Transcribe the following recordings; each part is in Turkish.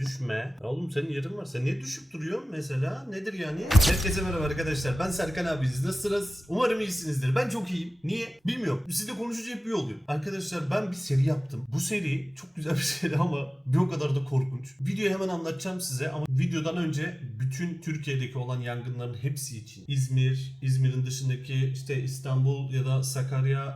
Düşme. Oğlum senin yerin var. Sen niye düşüp duruyorsun mesela? Nedir yani? Herkese merhaba arkadaşlar. Ben Serkan abiniz. Nasılsınız? Umarım iyisinizdir. Ben çok iyiyim. Niye? Bilmiyorum. Sizle konuşunca hep iyi oluyor. Arkadaşlar ben bir seri yaptım. Bu seri çok güzel bir seri ama bir o kadar da korkunç. Videoyu hemen anlatacağım size ama videodan önce bütün Türkiye'deki olan yangınların hepsi için İzmir, İzmir'in dışındaki işte İstanbul ya da Sakarya,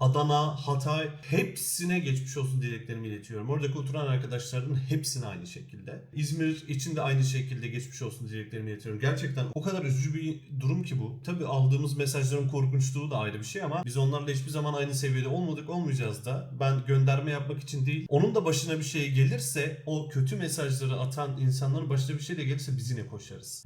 Adana, Hatay hepsine geçmiş olsun dileklerimi iletiyorum. Oradaki oturan arkadaşlarımın hepsine aynı şekilde. İzmir için de aynı şekilde geçmiş olsun dileklerimi iletiyorum. Gerçekten o kadar üzücü bir durum ki bu. Tabii aldığımız mesajların korkunçluğu da ayrı bir şey ama biz onlarla hiçbir zaman aynı seviyede olmadık olmayacağız da. Ben gönderme yapmak için değil. Onun da başına bir şey gelirse o kötü mesajları atan insanların başına bir şey de gelirse biz yine koşarız.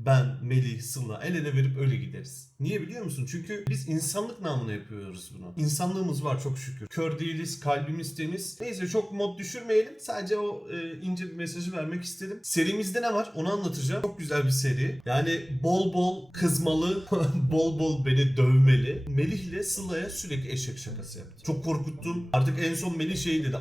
Ben, Melih, Sıla el ele verip öyle gideriz. Niye biliyor musun? Çünkü biz insanlık namına yapıyoruz bunu. İnsanlığımız var çok şükür. Kör değiliz, kalbimiz temiz. Neyse çok mod düşürmeyelim. Sadece o e, ince bir mesajı vermek istedim. Serimizde ne var? Onu anlatacağım. Çok güzel bir seri. Yani bol bol kızmalı, bol bol beni dövmeli. Melih ile Sıla'ya sürekli eşek şakası yaptım. Çok korkuttum. Artık en son Melih şey dedi.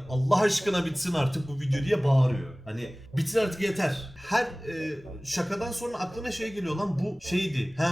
Allah aşkına bitsin artık bu video diye bağırıyor. Hani bitir artık yeter. Her e, şakadan sonra aklına şey geliyor lan bu şeydi. He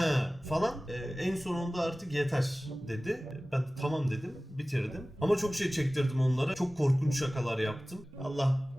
falan. E, en sonunda artık yeter dedi. Ben de tamam dedim. Bitirdim. Ama çok şey çektirdim onlara. Çok korkunç şakalar yaptım. Allah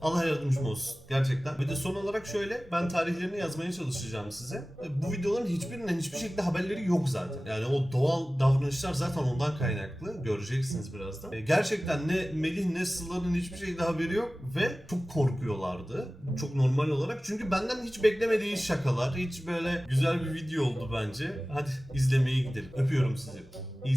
Allah yardımcım olsun gerçekten. Bir de son olarak şöyle ben tarihlerini yazmaya çalışacağım size. Bu videoların hiçbirinden hiçbir şekilde haberleri yok zaten. Yani o doğal davranışlar zaten ondan kaynaklı. Göreceksiniz birazdan. E, Gerçekten ne Melih ne Sıla'nın hiçbir şeyde haberi yok ve çok korkuyorlardı. Çok normal olarak. Çünkü benden hiç beklemediği şakalar, hiç böyle güzel bir video oldu bence. Hadi izlemeye gidelim. Öpüyorum sizi. İyi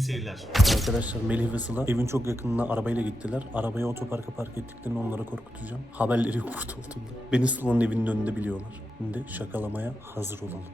seyirler. Arkadaşlar Melih ve Sıla evin çok yakınına arabayla gittiler. Arabayı otoparka park ettiklerini onlara korkutacağım. Haberleri yok olduğunda. Beni Sıla'nın evinin önünde biliyorlar. Şimdi şakalamaya hazır olalım.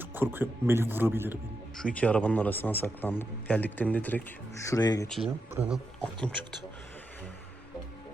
Çok korkuyorum. Melih vurabilir beni. Şu iki arabanın arasına saklandım. Geldiklerinde direkt şuraya geçeceğim. Buranın aklım çıktı.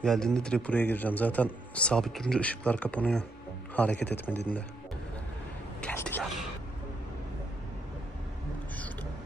Geldiğinde direkt buraya gireceğim. Zaten sabit durunca ışıklar kapanıyor. Hareket etmediğinde. Geldiler. Fark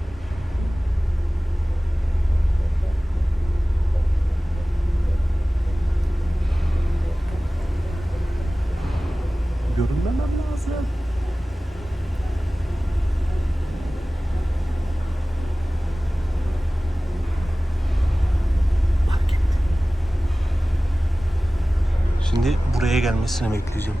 gelmesini bekleyeceğim.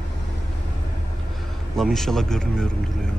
Lan inşallah görünmüyorumdur ya.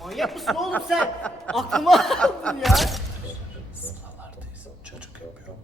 Manyak mısın oğlum sen? Aklıma aldın ya. Sıralardayız. Çocuk yapıyor.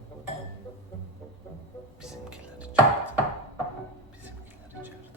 Bizimkiler içeride. Bizimkiler içeride.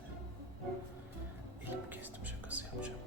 Elimi kestim şakası yapacağım.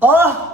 Ah!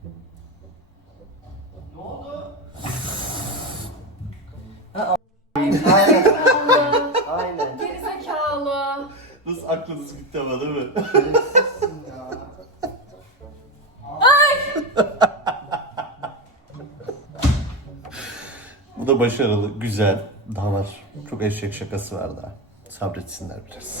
Da başarılı, güzel. Daha var. Çok eşek şakası var daha. Sabretsinler biraz.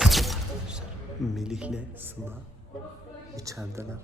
Melih'le Sıla içerideler.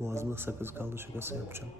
Boğazımda sakız kaldı şakası yapacağım.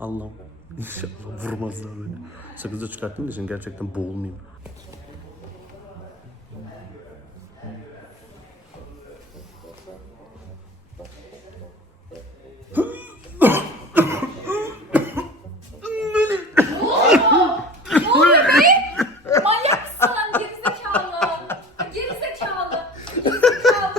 Allah'ım inşallah vurmazlar beni. Sakızı çıkarttığım için gerçekten boğulmayayım.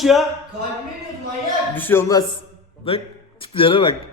Olmuş ya? Kalbime iniyordun manyak. Bir şey olmaz. Bak tiplere bak.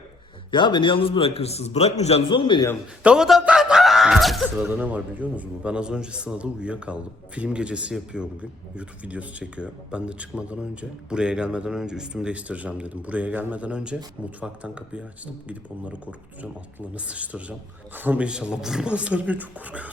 Ya beni yalnız bırakırsınız. Bırakmayacaksınız oğlum beni yalnız. Tamam tamam tamam. Sırada ne var biliyor musunuz? Ben az önce sırada uyuyakaldım. Film gecesi yapıyor bugün. YouTube videosu çekiyor. Ben de çıkmadan önce, buraya gelmeden önce üstümü değiştireceğim dedim. Buraya gelmeden önce mutfaktan kapıyı açtım. Gidip onları korkutacağım. Altlarını sıçtıracağım. Ama inşallah vurmazlar ben çok korkuyorum.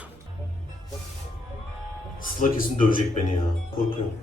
Sıla kesin dövecek beni ya. Korkuyorum.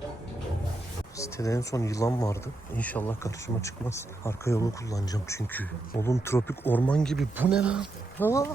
Sitede en son yılan vardı. İnşallah karşıma çıkmaz. Arka yolu kullanacağım çünkü. Oğlum tropik orman gibi. Bu ne lan? Ha?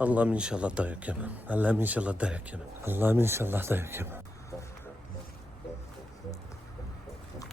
Allah'ım inşallah dayak yemem. Allah'ım inşallah dayak yemem. Allah'ım inşallah dayak yemem.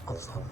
Allah'ım.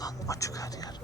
Lan açık her yer.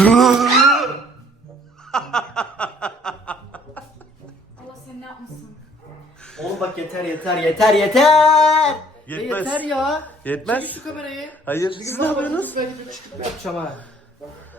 Allah sen ne yapmışsın? Oğlum bak yeter yeter yeter yeter. Ya Yetmez. yeter ya. Yetmez. Çekil şu kamerayı. Hayır. Siz ne yapıyorsunuz? Ben bir çıkıp yapacağım ha.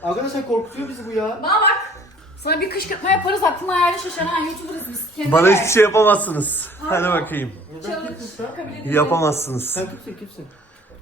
Arkadaşlar korkutuyor bizi bu ya. Bana bak. Sana bir kışkırtma yaparız aklına hayali şaşar. Ha YouTuber'ız biz. Kendine Bana hiçbir şey yapamazsın. Hadi bakayım. Challenge kabul ediyorum. Yapamazsınız. Sen kimsin kimsin?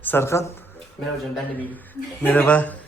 Serkan. Merhaba canım ben de miyim? Merhaba.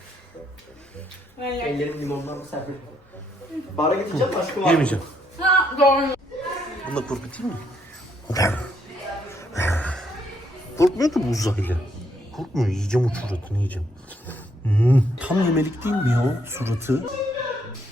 Ellerim limondan misafir. Bara gideceğim aşkım abi. Yemeyeceğim. Ha doğru. Bunu da korkutayım mı? Korkmuyor da bu uzaylı. Korkmuyor. Yiyeceğim o suratını yiyeceğim. Hmm, tam yemelik değil mi ya o suratı?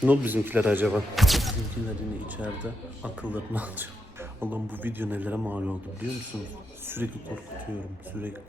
Ne oldu bizimkiler acaba? Bizimkiler yine içeride akıllarını alacağım. Allah'ım bu video nelere mal oldu biliyor musun? Sürekli korkutuyorum sürekli.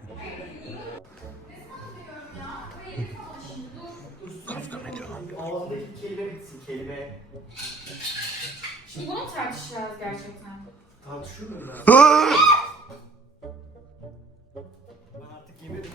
Kelime. Şimdi bunu mu tartışacağız gerçekten? Tartışıyor muyum ben? ben artık yemedim.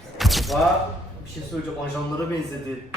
Aa, bir şey söyleyeceğim ajanlara benzedi.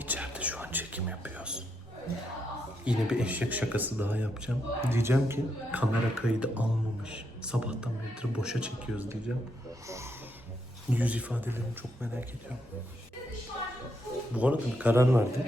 İçeride şu an çekim yapıyoruz. Yine bir eşek şakası daha yapacağım. Diyeceğim ki kamera kaydı almamış. Sabahtan beridir boşa çekiyoruz diyeceğim. Yüz ifadelerini çok merak ediyorum. Bu arada bir karar verdim.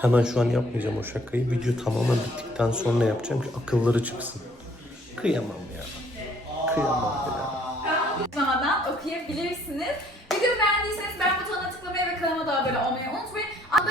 Hemen şu an yapmayacağım o şakayı. Video tamamen bittikten sonra yapacağım ki akılları çıksın. Kıyamam ya. Kıyamam ya. Tıklamadan okuyabilirsiniz. Videomu beğendiyseniz beğen butonuna tıklamayı ve kanalıma da abone olmayı unutmayın. Anda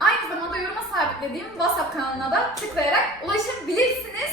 aynı zamanda yoruma sabitlediğim WhatsApp kanalına da tıklayarak ulaşabilirsiniz.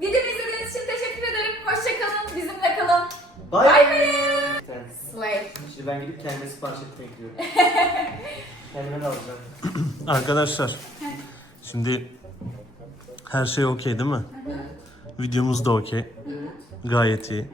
Videomu izlediğiniz için teşekkür ederim. Hoşçakalın, bizimle kalın. Bay Bay. Slay. Şimdi ben gidip kendime sipariş etmeye gidiyorum. kendime de alacağım. Arkadaşlar şimdi her şey okey değil mi? Videomuz da okey. Gayet iyi.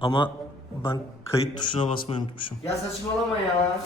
Ama ben kayıt tuşuna basmayı unutmuşum. Ya saçmalama ya.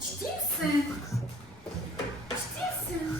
Ciddi misin? Ciddi misin?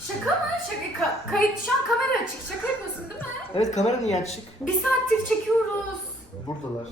Şaka mı? Şaka, ka- kayıt şu an kamera açık. Şaka yapıyorsun değil mi? Evet kamera niye açık? Bir saattir çekiyoruz. Buradalar.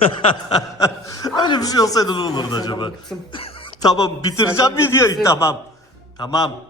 Öyle bir şey olsaydı ne olurdu acaba? Bıktım. Tamam bitireceğim Senden videoyu bıktım. tamam. Tamam.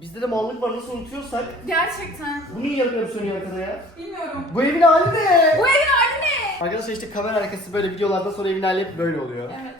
Bizde de mallık var nasıl unutuyorsak. Gerçekten. Bu niye yarım sönüyor arkada ya? Bilmiyorum. Bu evin hali ne? Bu evin hali ne? Arkadaşlar işte kamera arkası böyle videolardan sonra evin hali hep böyle oluyor. Evet.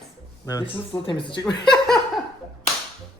Evet. Geçin sıla temizleyecek.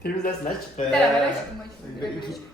Temizlersin aşk. Beraber aşkım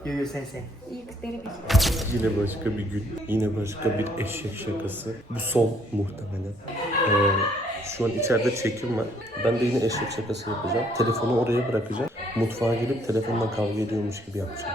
Yo yo sen sen. Yine başka bir gün. Yine başka bir eşek şakası. Bu son muhtemelen. Ee, şu an içeride çekim var. Ben de yine eşek şakası yapacağım. Telefonu oraya bırakacağım. Mutfağa gelip telefonla kavga ediyormuş gibi yapacağım.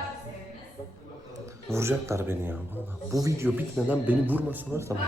Vuracaklar beni ya vallahi. Bu video bitmeden beni vurmasalar tamam.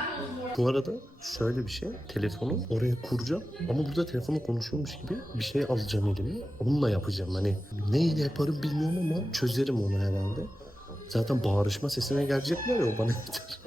Bu arada şöyle bir şey. Telefonu oraya kuracağım. Ama burada telefonla konuşuyormuş gibi bir şey alacağım elime. Onunla yapacağım. Hani neyle yaparım bilmiyorum ama çözerim onu herhalde. Zaten bağırışma sesine gelecekler ya o bana yeter.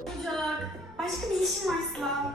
Başka bir işim var Sıla.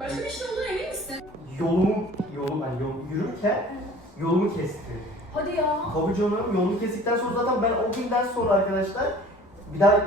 Başka bir şey olduğuna emin misin? Yolumu, yolum ben yol, yürürken yolumu kesti. Hadi ya. Tabii canım yolumu kestikten sonra zaten ben o günden sonra arkadaşlar Bir daha y-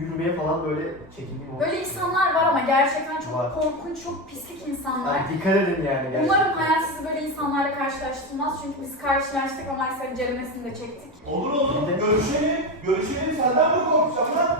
yürümeye falan böyle çekindiğim oldu. Böyle insanlar var ama gerçekten çok Var. korkunç, çok pislik insanlar. Yani dikkat edin yani gerçekten. Umarım hayat sizi böyle insanlarla karşılaştırmaz çünkü biz karşılaştık ve maalesef ceremesini de çektik. Olur oğlum görüşelim. Görüşelim senden mi korkacağım lan?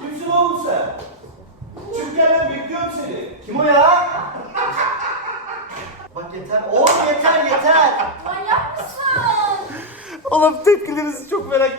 Kimsin oğlum sen? Çık gel lan bekliyorum seni. Kim o ya? Bak yeter. Oğlum yeter yeter. Manyak mısın? Oğlum tepkilerinizi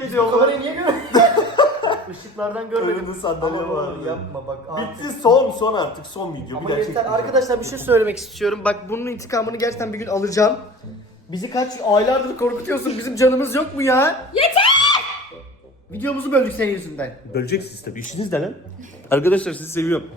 ediyorum. Kamerayı niye görmedin? Işıklardan görmedim. Önünde sandalye Ama var. Yapma bak. artık. Bitti son son artık son video. Ama yeter. Arkadaşlar bir şey söylemek istiyorum. Bak bunun intikamını gerçekten bir gün alacağım. Bizi kaç aylardır korkutuyorsun. Bizim canımız yok mu ya? Yeter! Videomuzu böldük senin yüzünden. Böleceksiniz tabii işiniz de lan. Arkadaşlar sizi seviyorum.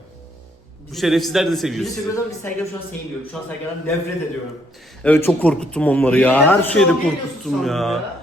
Bu şerefsizler de seviyor Bizi sizi. seviyoruz ama biz Sergen'i şu an sevmiyorum. Şu an Sergen'den nefret ediyorum. Evet çok korkuttum onları ya. Her şeyde korkuttum ya.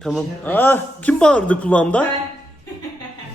Tamam. Ah kim bağırdı kulağımda? Ben.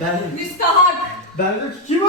Ben, Müstahak. ben ki kim o?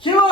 Kim o?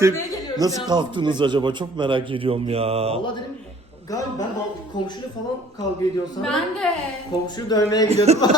Dövmeye geliyorum Nasıl ya. kalktınız acaba? Çok merak ediyorum ya. Valla dedim galiba ben bal- komşuyla falan kavga ediyorsun sandım. Ben de. Komşuyu dövmeye gidiyordum.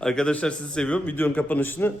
Arkadaşlar sizi seviyorum. Videonun kapanışını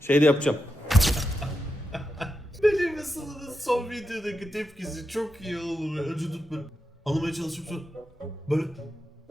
şeyde yapacağım. Benim ve Sıla'nın son videodaki tepkisi çok iyi oğlum ya. Önce tut böyle almaya çalışıp sonra böyle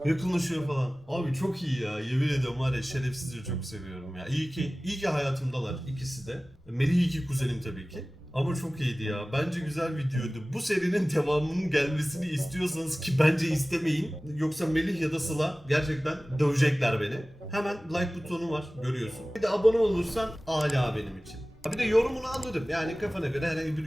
yakınlaşıyor falan. Abi çok iyi ya. Yemin ediyorum var ya şerefsizce çok seviyorum ya. İyi ki, iyi ki hayatımdalar ikisi de. Melih iki kuzenim tabii ki. Ama çok iyiydi ya. Bence güzel videoydu. Bu serinin devamının gelmesini istiyorsanız ki bence istemeyin. Yoksa Melih ya da Sıla gerçekten dövecekler beni. Hemen like butonu var görüyorsun. Bir de abone olursan ala benim için. Bir de yorumunu alırım. Yani kafana göre herhangi bir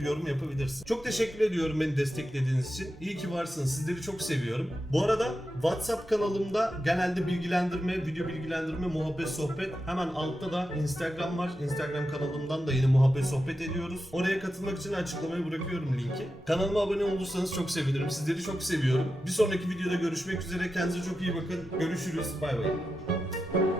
yorum yapabilirsin. Çok teşekkür ediyorum beni desteklediğiniz için. İyi ki varsınız. Sizleri çok seviyorum. Bu arada WhatsApp kanalımda genelde bilgilendirme, video bilgilendirme, muhabbet, sohbet. Hemen altta da Instagram var. Instagram kanalımdan da yine muhabbet, sohbet ediyoruz. Oraya katılmak için açıklamaya bırakıyorum linki. Kanalıma abone olursanız çok sevinirim. Sizleri çok seviyorum. Bir sonraki videoda görüşmek üzere. Kendinize çok iyi bakın. Görüşürüz. Bay bay.